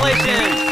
Congratulations!